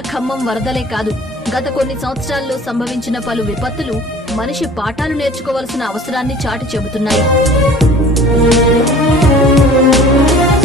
ఖమ్మం వరదలే కాదు. గత కొన్ని సంవత్సరాల్లో సంభవించిన పలు విపత్తులు మనిషి పాఠాలు నేర్చుకోవాల్సిన అవసరాన్ని చాటి చెబుతున్నాయి.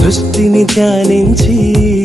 సృష్టిని ధ్యానించి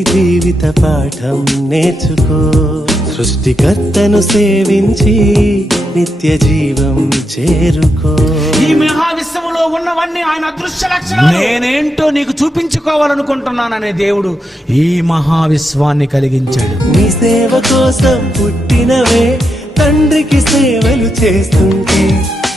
జీవిత పాఠం నేర్చుకో. సృష్టికర్తను సేవించి నిత్య జీవం చేరుకో. ఈ మహావిశ్వంలో ఉన్నవన్నీ ఆయన అదృశ్య లక్షణాలు. నేనేంటో నీకు చూపించుకోవాలనుకుంటున్నాననే దేవుడు ఈ మహావిశ్వాన్ని కలిగించాడు. నీ సేవ కోసం పుట్టినవే తండ్రికి సేవలు చేస్తుంటే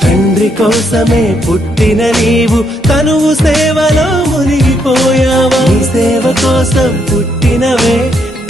తండ్రి కోసమే పుట్టిన నీవు తనువు సేవలో మునిగిపోయావా? నీ సేవ కోసం పుట్టినవే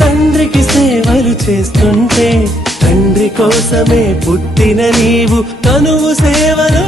తండ్రికి సేవలు చేస్తుంటే తండ్రి కోసమే పుట్టిన నీవు తనువు సేవలో